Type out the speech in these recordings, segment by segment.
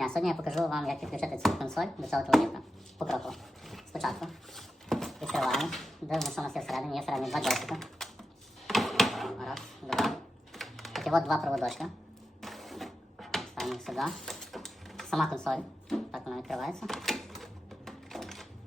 дня. Сьогодні я покажу вам, як підключити цю консоль до цього телевізора. Покроково. Спочатку відкриваємо, дивимося, що у нас є всередині. Є всередині два джойстика. Раз, два. Такі от два проводочка. Ставимо сюди. Сама консоль. Так вона відкривається.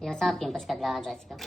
І оця пімпочка для джойстиків.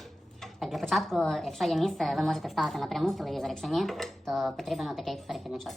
Так, для початку, якщо є місце, ви можете вставити напряму в телевізор. Якщо ні, то потрібен такий перехідничок.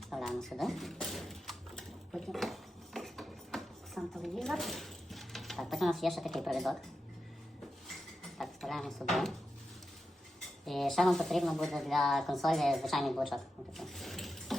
Вставляємо сюди. Потім сам телевізор. Так, потім у нас є ще такий провідок. Так, вставляємо сюди. І ще вам потрібно буде для консолі звичайний блочок.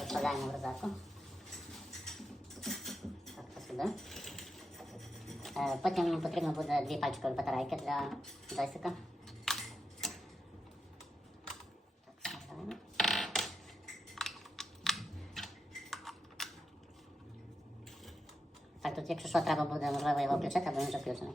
Вставляємо в розетку. Так, це сюди. Е, Потім потрібно буде дві пальчикові батарейки для джойстика. Так, вставляємо. Так, тут якщо що, треба буде, можливо, його включити, або він вже включений.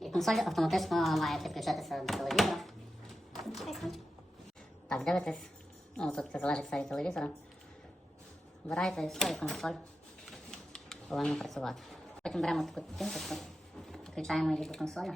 І консоль автоматично має підключитися до телевізора. Так, дивитесь, ну тут це залежить все від телевізора. Вбираєте і все, і консоль повинна працювати. Потім беремо таку пінку, включаємо її до консолі.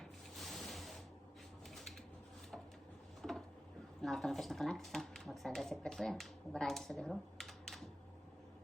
Вона автоматично конектиться. Оце досить працює. Вибираєте собі гру.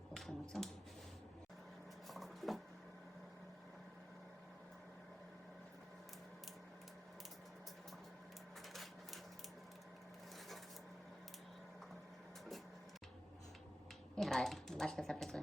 Пустимо цю. І граєте. Бачите, все працює.